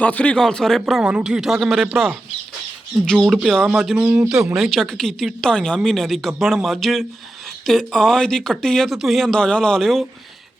ਸਤਿ ਸ੍ਰੀ ਅਕਾਲ ਸਾਰੇ ਭਰਾਵਾਂ ਨੂੰ ਠੀਕ ਠਾਕ ਮੇਰੇ ਭਰਾ। ਜੂੜ ਪਿਆ ਮੱਝ ਨੂੰ ਤੇ ਹੁਣੇ ਚੈੱਕ ਕੀਤੀ ਢਾਈਆਂ ਮਹੀਨਿਆਂ ਦੀ ਗੱਬਣ ਮੱਝ। ਤੇ ਆ ਇਹਦੀ ਕੱਟੀ ਹੈ ਤੇ ਤੁਸੀਂ ਅੰਦਾਜ਼ਾ ਲਾ ਲਿਓ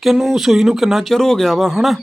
ਕਿ ਇਹਨੂੰ ਸੂਈ ਨੂੰ ਕਿੰਨਾ ਚਿਰ ਹੋ ਗਿਆ ਵਾ, ਹਨਾ?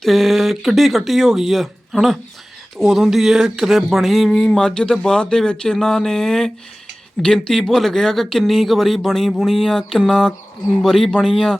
ਤੇ ਕਿੱਡੀ ਕੱਟੀ ਹੋ ਗਈ ਆ, ਹਨਾ? ਤੇ ਉਦੋਂ ਦੀ ਇਹ ਕਿਤੇ ਬਣੀ ਵੀ ਮੱਝ ਤੇ ਬਾਅਦ ਦੇ ਵਿੱਚ ਇਹਨਾਂ ਨੇ ਗਿਣਤੀ ਭੁੱਲ ਗਿਆ ਕਿ ਕਿੰਨੀ ਕੁ ਵਾਰੀ ਬਣੀ ਬੁਣੀ ਆ, ਕਿੰਨਾ ਵਾਰੀ ਬਣੀ ਆ।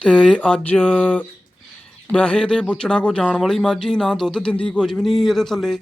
ਤੇ ਅੱਜ ਵੈਸੇ ਤੇ ਬੁੱਚੜਾਂ ਕੋ ਜਾਣ ਵਾਲੀ ਮੱਝ ਹੀ, ਨਾ ਦੁੱਧ ਦਿੰਦੀ ਕੁਝ ਵੀ ਨਹੀਂ, ਇਹਦੇ ਥੱਲੇ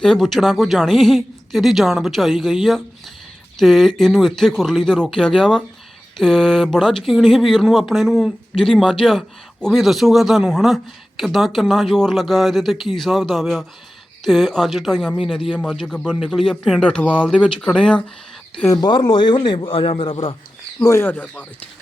ਤੇ ਇਹ ਬੁੱਚੜਾਂ ਕੋ ਜਾਣੀ ਹੀ ਤੇ ਇਹਦੀ ਜਾਨ ਬਚਾਈ ਗਈ ਆ। ਤੇ ਇਹਨੂੰ ਇੱਥੇ ਖੁਰਲੀ ਤੇ ਰੋਕਿਆ ਗਿਆ ਵਾ। ਤੇ ਬੜਾ ਯਕੀਨ ਸੀ ਵੀਰ ਨੂੰ, ਆਪਣੇ ਨੂੰ, ਜਿਹਦੀ ਮੱਝ ਆ, ਉਹ ਵੀ ਦੱਸੂਗਾ ਤੁਹਾਨੂੰ, ਹਨਾ? ਕਿਦਾਂ, ਕਿੰਨਾ ਜ਼ੋਰ ਲੱਗਾ ਇਹਦੇ ਤੇ, ਕੀ ਹਿਸਾਬ ਦਾ ਆ। ਤੇ ਅੱਜ ਢਾਈਆਂ ਮਹੀਨੇ ਦੀ ਇਹ ਮੱਝ ਗੱਬਣ ਨਿਕਲੀ ਆ। ਪਿੰਡ ਅਠਵਾਲ ਦੇ ਵਿੱਚ ਖੜੇ ਆ। ਤੇ ਬਾਹਰ ਲੋਏ ਹੁੰਨੇ ਆ ਜਾ ਮੇਰਾ ਭਰਾ। ਲੋਏ ਆ ਜਾ ਬਾਹਰ ਇੱਥੇ।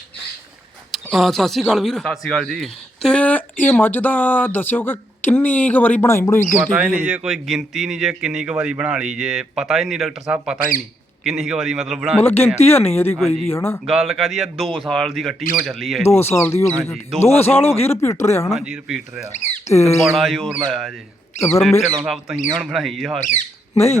ਆ ਸਤਿ ਸ਼੍ਰੀ ਅਕਾਲ ਵੀਰ। ਸਤਿ ਸ਼੍ਰੀ ਅਕਾਲ ਜੀ। ਤੇ ਇਹ ਮੱਝ ਦਾ ਦੱਸਿਓ ਕਿ ਕਿੰਨੀ ਕੁ ਵਾਰੀ ਬਣਾਈ ਬਣਾਈ ਗਿਣਤੀ ਪਤਾ ਹੀ ਨਹੀਂ ਜੇ ਕੋਈ ਗਿਣਤੀ ਨਹੀਂ ਜੇ ਕਿੰਨੀ ਕੁ ਵਾਰੀ ਬਣਾ ਲਈ ਜੇ ਪਤਾ ਹੀ ਨਹੀਂ ਡਾਕਟਰ ਸਾਹਿਬ ਪਤਾ ਹੀ ਨਹੀਂ ਕਿੰਨੀ ਕੁ ਵਾਰੀ ਮਤਲਬ ਬਣਾ ਮਤਲਬ ਆ। ਗਿਣਤੀ ਹੈ ਨਹੀਂ ਇਹਦੀ ਕੋਈ ਵੀ ਹਨਾ? ਗੱਲ ਕਾਦੀ ਆ 2 ਸਾਲ ਦੀ ਗੱਟੀ ਹੋ ਚੱਲੀ ਹੈ 2 ਸਾਲ ਦੀ ਹੋ ਗਈ ਹਾਂਜੀ, ਗੱਡੀ। ਦੋ ਦੋ ਸਾਲ ਹੋ ਗਏ ਰਿਪੀਟਰ ਆ ਹਨਾ? ਹਾਂਜੀ ਰਿਪੀਟ ਰਿਹਾ। ਤੇ ਤੇ ਬੜਾ ਜ਼ੋਰ ਲਾਇਆ ਜੇ। ਤੇ ਫਿਰ ਮੇ- ਢਿੱਲੋਂ ਸਾਹਿਬ ਤੁਸੀਂ ਹੁਣ ਬਣਾਈ ਜੀ ਹਾਰ ਕੇ। ਨਹੀਂ।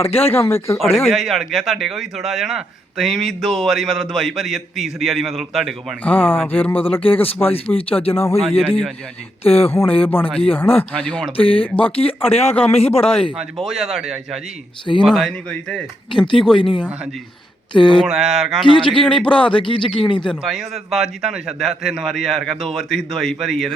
ਅੜ ਗਿਆ ਇਹ ਕੰਮ ਇੱਕ ਅੜ ਅੜਿਆ ਗਿਆ ਹੀ ਅੜ ਗਿਆ ਤੁਹਾਡੇ ਕੋਲ ਵੀ ਥੋੜਾ ਜਿਹਾ ਨਾ। ਤੁਸੀਂ ਵੀ ਦੋ ਵਾਰੀ ਮਤਲਬ ਦਵਾਈ ਭਰੀ ਹੈ ਤੀਸਰੀ ਵਾਰੀ ਮਤਲਬ ਤੁਹਾਡੇ ਕੋਲ ਬਣ ਗਈ। ਹਾਂ ਫਿਰ ਮਤਲਬ ਕਿ ਇੱਕ ਸਪਾਈਸ ਸਪੂਈ ਚੱਜ ਨਾ ਹੋਈ ਹਾਂਜੀ ਇਹਦੀ ਹਾਂਜੀ ਹਾਂਜੀ ਤੇ ਹੁਣ ਇਹ ਬਣ ਗਈ ਆ ਹਨਾ? ਹਾਂਜੀ ਹੁਣ ਤੇ ਬਾਕੀ ਅੜਿਆ ਕੰਮ ਹੀ ਬੜਾ ਏ। ਹਾਂਜੀ ਬਹੁਤ ਜ਼ਿਆਦਾ ਅੜਿਆ ਸ਼ਾਹ ਜੀ। ਸਹੀ ਨਾ। ਪਤਾ ਹੀ ਨਹੀਂ ਕੋਈ ਤੇ। ਗਿਣਤੀ ਕੋਈ ਨਹੀਂ ਆ। ਹਾਂਜੀ। ਤੇ ਹੁਣ ਐਰ ਕਾ ਕੀ ਯਕੀਨੀ ਭਰਾ ਤੇ ਕੀ ਯਕੀਨੀ ਤੈਨੂੰ? ਤਾਂ ਹੀ ਉਹਦੇ ਬਾਅਦ ਜੀ ਤੁਹਾਨੂੰ ਛੱਡਿਆ ਤਿੰਨ ਵਾਰੀ ਯਾਰ ਕਾ ਦੋ ਵਾਰ ਤੁਸੀਂ ਦਵਾਈ ਭਰੀ ਹੈ ਤੇ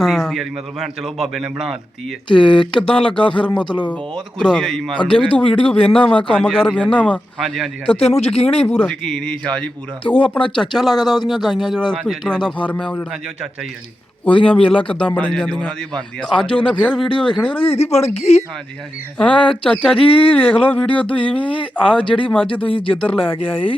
ਤੀਸਰੀ ਵਾਰੀ ਮਤਲਬ ਭੈਣ ਚਲੋ ਬਾਬੇ ਨੇ ਬਣਾ ਦਿੱਤੀ ਹੈ ਤੇ ਕਿੱਦਾਂ ਲੱਗਾ ਫਿਰ ਮਤਲਬ ਬਹੁਤ ਖੁਸ਼ੀ ਹੋਈ ਮਨ ਅੱਗੇ ਵੀ ਤੂੰ ਵੀਡੀਓ ਵੇਖਣਾ ਵਾ ਕੰਮ ਕਰ ਵੇਖਣਾ ਵਾ। ਹਾਂਜੀ ਹਾਂਜੀ ਤੇ ਤੈਨੂੰ ਯਕੀਨ ਹੀ ਪੂਰਾ? ਯਕੀਨ ਹੀ ਸ਼ਾਹ ਜੀ ਪੂਰਾ। ਤੇ ਉਹ ਆਪਣਾ ਚਾਚਾ ਲੱਗਦਾ ਉਹਦੀਆਂ ਗਾਈਆਂ ਜਿਹੜਾ ਰਿਪੀਟਰਾਂ ਦਾ ਫਾਰਮ ਹੈ ਉਹ ਜਿਹੜਾ? ਹਾਂਜੀ ਉਹ ਚਾਚਾ ਹੀ ਆ ਜੀ। ਉਹਦੀਆਂ ਵੇਲਾ ਕਿੱਦਾਂ ਬਣੀ ਹਾਂਜੀ, ਜਾਂਦੀਆਂ। ਉਹਨਾਂ ਦੀ ਬਣਦੀ ਆ ਅੱਜ ਉਹਨੇ ਫੇਰ ਵੀਡੀਓ ਵੇਖਣੀ ਉਹਨੇ ਇਹਦੀ ਬਣ ਗਈ। ਹਾਂਜੀ ਹਾਂਜੀ ਹਾਂਜੀ। ਹਾਂ ਚਾਚਾ ਜੀ ਵੇਖ ਲਓ ਵੀਡੀਓ ਤੁਸੀਂ ਵੀ। ਆ ਜਿਹੜੀ ਮੱਝ ਤੁਸੀਂ ਜਿੱਧਰ ਲੈ ਕੇ ਆਏ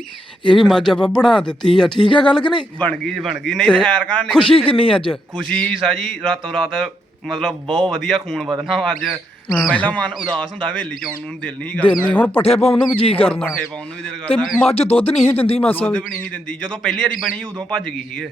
ਇਹ ਵੀ ਮੱਝ ਆਪਾਂ ਬਣਾ ਦਿੱਤੀ ਆ। ਠੀਕ ਹੈ ਗੱਲ ਕਿ ਨਹੀਂ? ਬਣ ਗਈ ਜੀ ਬਣ ਗਈ। ਨਹੀਂ ਤੇ ਐਰ ਕਾ ਖੁਸ਼ੀ ਕਿੰਨੀ ਅੱਜ? ਖੁਸ਼ੀ ਸ਼ਾਹ ਜੀ ਰਾਤੋਂ ਰਾਤ ਮਤਲਬ ਬਹੁਤ ਵਧੀਆ ਖੂਨ ਵਧਣਾ ਅੱਜ। ਪਹਿਲਾ ਮਨ ਉਦਾਸ ਹੁੰਦਾ ਹਵੇਲੀ ਚ ਆਉਣ ਨੂੰ ਦਿਲ ਨਹੀਂ ਕਰਦਾ। ਦਿਲ ਨਹੀਂ ਹੁਣ ਪੱਠੇ ਪਾਉਣ ਨੂੰ ਵੀ ਜੀ ਕਰਨਾ। ਪੱਠੇ ਪਾਉਣ ਨੂੰ ਵੀ ਦਿਲ ਤੇ ਕਰਦਾ। ਮੱਝ ਦੁੱਧ ਨਹੀਂ ਸੀ ਦਿੰਦੀ ਮਾਸਾ ਦੁੱਧ ਵੀ ਨਹੀਂ ਸੀ ਦਿੰਦੀ। ਜਦੋਂ ਪਹਿਲੀ ਵਾਰੀ ਬਣੀ ਉਦੋਂ ਭੱਜ ਗਈ ਸੀਗੇ।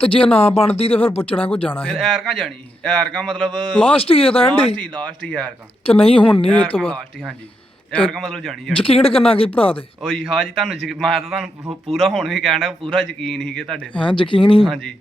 ਤੇ ਜੇ ਨਾ ਬਣਦੀ ਤੇ ਫਿਰ ਪੁੱਛਣਾ ਕੋ ਜਾਣਾ ਫਿਰ ਹੈ। ਐਰਕਾ ਜਾਣੀ ਐਰਕਾ ਮਤਲਬ ਲਾਸਟ ਹੀ ਇਹਦਾ ਐਂਡ ਲਾਸਟ ਹੀ ਲਾਸਟ ਹੀ ਐਰਕਾ। ਕਿ ਨਹੀਂ ਹੁਣ ਨਹੀਂ ਇਹ ਤੋਂ ਬਾਅਦ। ਲਾਸਟ ਹੀ ਹਾਂਜੀ। ਐਰਕਾ ਮਤਲਬ ਜਾਣੀ ਜਾਣੀ। ਯਕੀਨ ਕਿੰਨਾ ਕੀ ਭਰਾ ਤੇ? ਓ ਜੀ ਹਾਂ ਜੀ ਤੁਹਾਨੂੰ ਯਕੀ- ਮੈਂ ਤਾਂ ਤੁਹਾਨੂੰ ਪੂਰਾ ਹੁਣ ਵੀ ਕਹਿਣਾ ਪੂਰਾ ਯਕੀਨ ਹੀ ਕਿ ਤੁਹਾਡੇ ਤੇ। ਹਾਂ ਯਕੀਨ ਹੀ? ਹਾਂਜੀ।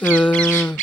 ਤੇ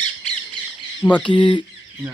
ਬਾਕੀ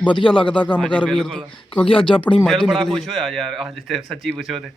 ਵਧੀਆ ਲੱਗਦਾ ਕੰਮ ਕਰ ਵੀਰ ਦਾ। ਕਿਉਂਕਿ ਅੱਜ ਆਪਣੀ ਮੱਝ ਦਿਲ ਬੜਾ ਨਿਕਲੀ ਖੁਸ਼ ਹੋਇਆ ਯਾਰ ਅੱਜ ਤੇ ਸੱਚੀ ਪੁੱਛੋ ਤੇ।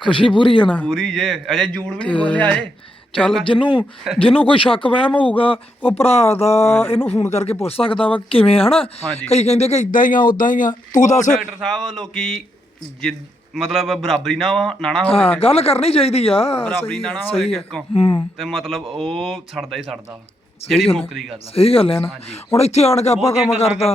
ਖੁਸ਼ੀ ਪੂਰੀ ਹੈ ਨਾ। ਪੂਰੀ ਜੇ ਅਜੇ ਜੂੜ ਵੀ ਨਹੀਂ ਬੋਲਿਆ ਏ ਚੱਲ ਜਿਹਨੂੰ ਜਿਹਨੂੰ ਕੋਈ ਸ਼ੱਕ ਵਹਿਮ ਹੋਊਗਾ ਉਹ ਭਰਾ ਦਾ ਇਹਨੂੰ ਫੋਨ ਕਰਕੇ ਪੁੱਛ ਸਕਦਾ ਵਾ ਕਿਵੇਂ ਆ, ਹਨਾ? ਹਾਂਜੀ। ਕਈ ਕਹਿੰਦੇ ਕਿ ਇਦਾਂ ਹੀ ਆ ਉਦਾਂ ਹੀ ਆ। ਤੂੰ ਦੱਸ। ਡਾਕਟਰ ਸਾਹਿਬ ਲੋਕੀ ਜਿ- ਮਤਲਬ ਬਰਾਬਰੀ ਨਾ ਵਾ- ਨਾ ਨਾ ਹੋਵੇ ਹਾਂ ਗੱਲ ਕਰਨੀ ਚਾਹੀਦੀ ਆ ਬਰਾਬਰੀ ਨਾ ਨਾ ਹੋਵੇ ਕਿੱਕੋਂ ਹੂੰ। ਤੇ ਮਤਲਬ ਉਹ ਛੱਡਦਾ ਹੀ ਛੱਡਦਾ ਵਾ। ਜਿਹੜੀ ਮੁੱਕਦੀ ਗੱਲ ਆ। ਸਹੀ ਗੱਲ ਹੈ ਨਾ। ਹੁਣ ਇੱਥੇ ਆਣ ਕੇ ਆਪਾਂ ਕੰਮ ਕਰਦਾ।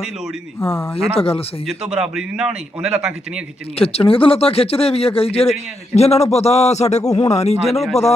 ਦੀ ਲੋੜ ਹੀ ਨਹੀਂ। ਹਾਂ ਇਹ ਤਾਂ ਗੱਲ ਸਹੀ। ਜਿੱਤੋਂ ਬਰਾਬਰੀ ਨਹੀਂ ਨਾ ਹੋਣੀ ਉਹਨੇ ਲੱਤਾਂ ਖਿੱਚਣੀਆਂ ਖਿੱਚਣੀਆਂ ਖਿੱਚਣਗੇ ਤੇ ਲੱਤਾਂ ਖਿੱਚਦੇ ਵੀ ਆ ਕਈ ਜਿਹੜੇ ਖਿੱਚਣੀਆਂ ਜਿਨ੍ਹਾਂ ਨੂੰ ਪਤਾ ਸਾਡੇ ਕੋਲ ਹੋਣਾ ਨਹੀਂ ਜਿਨ੍ਹਾਂ ਨੂੰ ਪਤਾ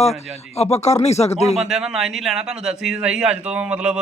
ਆਪਾਂ ਕਰ ਨਹੀਂ ਸਕਦੇ। ਹੁਣ ਬੰਦਿਆਂ ਦਾ ਨਾਂ ਹੀ ਨਹੀਂ ਲੈਣਾ ਤੁਹਾਨੂੰ ਦੱਸੀ ਸਹੀ ਅੱਜ ਤੋਂ ਮਤਲਬ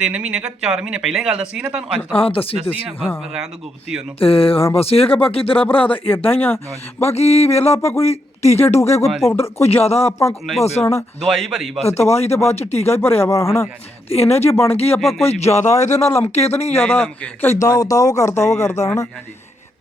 3 ਮਹੀਨੇ ਕਿ 4 ਮਹੀਨੇ ਪਹਿਲਾਂ ਹੀ ਗੱਲ ਦੱਸੀ ਨਾ ਤੁਹਾਨੂੰ ਅੱਜ ਤੋਂ ਹਾਂ ਦੱਸੀ ਦੱਸੀ ਨਾ ਬਸ ਫਿਰ ਰਹਿਣ ਦੋ ਗੁਪਤੀ ਉਹਨੂੰ। ਤੇ ਹਾਂ ਬਸ ਇਹ ਕਿ ਬਾਕੀ ਤੇਰਾ ਭਰਾ ਤਾਂ ਇਦਾਂ ਹੀ ਆ। ਬਾਕੀ ਵੇਲਾ ਆਪਾਂ ਕੋਈ ਟੀਕੇ ਟੂਕੇ ਕੋਈ ਪਾਊਡਰ ਕੋਈ ਜ਼ਿਆਦਾ ਆਪਾਂ ਬਸ ਹਨਾ। ਦਵਾਈ ਭਰੀ ਬਸ ਤਵਾਈ ਦੇ ਬਾਅਦ ਚ ਟੀਕਾ ਹੀ ਭਰਿਆ ਵਾ ਹਨਾ। ਤੇ ਇਹਨੇ ਜੀ ਬਣ ਗਈ ਆਪਾਂ ਕੋਈ ਜ਼ਿਆਦਾ ਇਹਦੇ ਨਾਲ ਲਮਕੇ ਤਾਂ ਨਹੀਂ ਜ਼ਿਆਦਾ। ਕਿ ਇਦਾਂ ਉਦਾਂ ਉਹ ਕਰਦਾ ਉਹ ਕਰਦਾ ਹਨਾ।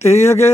ਤੇ ਇਹ ਕਿ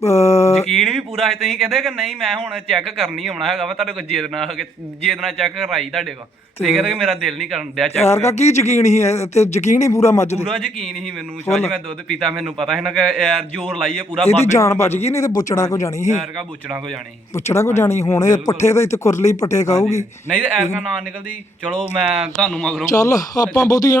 ਯਕੀਨ ਵੀ ਪੂਰਾ ਹੈ ਤੁਸੀਂ ਕਹਿੰਦੇ ਕਿ ਨਹੀਂ ਮੈਂ ਹੁਣ ਚੈੱਕ ਕਰਨੀ ਆਉਣਾ ਹੈਗਾ ਵਾ ਤੁਹਾਡੇ ਕੋਲ ਜੇਦ ਨਾਲ ਹੋ ਕੇ ਜੇਦ ਨਾਲ ਚੈੱਕ ਕਰਾਈ ਤੁਹਾਡੇ ਕੋਲ। ਤੇ ਕਹਿੰਦੇ ਕਿ ਮੇਰਾ ਦਿਲ ਨਹੀਂ ਕਰਨ ਡਿਆ ਚੈੱਕ ਯਾਰ ਦਾ ਕੀ ਯਕੀਨ ਹੀ ਹੈ ਤੇ ਯਕੀਨ ਹੀ ਪੂਰਾ ਮੱਝ ਦੇ। ਪੂਰਾ ਯਕੀਨ ਹੀ ਮੈਨੂੰ ਸ਼ਾਹ ਜੀ ਮੈਂ ਦੁੱਧ ਪੀਤਾ ਮੈਨੂੰ ਪਤਾ ਹੈ ਨਾ ਕਿ ਯਾਰ ਜ਼ੋਰ ਲਾਈਏ ਪੂਰਾ ਇਹਦੀ ਜਾਨ ਬਚ ਗਈ ਨਹੀਂ ਤੇ ਬੁੱਚੜਾ ਕੋ ਜਾਣੀ ਸੀ। ਐਰਕਾ ਬੁੱਚਣਾ ਕੋ ਜਾਣੀ ਸੀ। ਬੁੱਚੜਾ ਕੋ ਜਾਣੀ ਹੁਣ ਇਹ ਪੱਠੇ ਤੇ ਇੱਥੇ ਕੁਰਲੀ ਪੱਠੇ ਖਾਊਗੀ। ਨਹੀਂ ਤੇ ਐਰਕਾ ਨਾ ਨਿਕਲਦੀ ਚਲੋ ਮੈਂ ਤੁਹਾਨੂੰ ਮਗਰੋਂ ਚੱਲ ਆਪਾਂ ਬਹੁਤੀ ਹੈ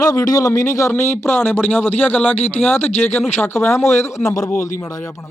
ਨਾ ਵੀਡੀਓ ਲੰਮੀ ਨਹੀਂ ਕਰਨੀ ਭਰਾ ਨੇ ਬੜੀਆਂ ਵਧੀਆ ਗੱਲਾਂ ਕੀਤੀਆਂ ਤੇ ਜੇ ਕਿਸ ਨੂੰ ਸ਼ੱਕ ਵਹਿਮ ਹੋਏ ਨੰਬਰ ਬੋਲਦੀ ਮਾੜਾ ਜਿਹਾ ਆਪਣਾ।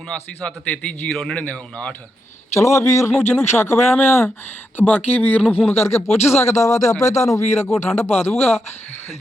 7973309959 ਚਲੋ ਆ ਵੀਰ ਨੂੰ ਜਿਹਨੂੰ ਸ਼ੱਕ ਵਹਿਮ ਆ ਤੇ ਬਾਕੀ ਵੀਰ ਨੂੰ ਫੋਨ ਕਰਕੇ ਪੁੱਛ ਸਕਦਾ ਵਾ ਤੇ ਆਪੇ ਤੁਹਾਨੂੰ ਵੀਰ ਅੱਗੋਂ ਠੰਡ ਪਾ ਦੂਗਾ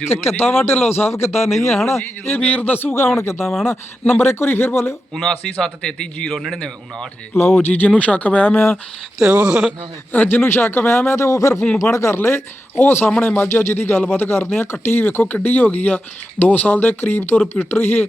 ਕਿ ਕਿੱਦਾਂ ਵਾ ਢਿੱਲੋਂ ਸਾਹਿਬ ਕਿੱਦਾਂ ਨਹੀਂ ਹੈ ਹਨਾ? ਇਹ ਵੀਰ ਦੱਸੂਗਾ ਹੁਣ ਕਿੱਦਾਂ ਵਾ ਹਨਾ? ਨੰਬਰ ਇੱਕ ਵਾਰੀ ਫੇਰ ਬੋਲਿਓ। 7973309959 ਜੀ। ਲਓ ਜੀ ਜਿਹਨੂੰ ਸ਼ੱਕ ਵਹਿਮ ਆ ਤੇ ਉਹ ਜਿਹਨੂੰ ਸ਼ੱਕ ਵਹਿਮ ਆ ਤੇ ਉਹ ਫਿਰ ਫੋਨ ਫੜ ਕਰ ਲੇ। ਉਹ ਸਾਹਮਣੇ ਮੱਝ ਜਿਹਦੀ ਗੱਲਬਾਤ ਕਰਦੇ ਆ ਕੱਟੀ ਵੇਖੋ ਕਿੱਡੀ ਹੋ ਗਈ ਆ। 2 ਸਾਲ ਦੇ ਕਰੀਬ ਤੋਂ ਰਿਪੀਟਰ ਹੀ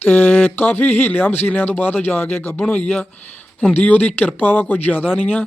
ਤੇ ਕਾਫੀ ਹੀਲਿਆਂ ਵਸੀਲਿਆਂ ਤੋਂ ਬਾਅਦ ਜਾ ਕੇ ਗੱਭਣ ਹੋਈ ਆ। ਹੁੰਦੀ ਉਹਦੀ ਕਿਰਪਾ ਵਾ ਕੋਈ ਜ਼ਿਆਦਾ ਨਹੀਂ ਆ।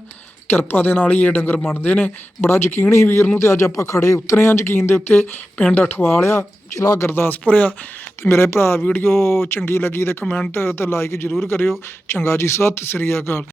ਕਿਰਪਾ ਦੇ ਨਾਲ ਹੀ ਇਹ ਡੰਗਰ ਬਣਦੇ ਨੇ। ਬੜਾ ਯਕੀਨ ਹੀ ਵੀਰ ਨੂੰ ਤੇ ਅੱਜ ਆਪਾਂ ਖੜੇ ਉਤਰੇ ਆ ਯਕੀਨ ਦੇ ਉੱਤੇ। ਪਿੰਡ ਅਠਵਾਲ ਆ, ਜ਼ਿਲ੍ਹਾ ਗੁਰਦਾਸਪੁਰ ਆ। ਤੇ ਮੇਰੇ ਭਰਾ ਵੀਡੀਓ ਚੰਗੀ ਲੱਗੀ ਤੇ ਕਮੈਂਟ ਤੇ ਲਾਈਕ ਜ਼ਰੂਰ ਕਰਿਓ। ਚੰਗਾ ਜੀ, ਸਤਿ ਸ੍ਰੀ ਅਕਾਲ।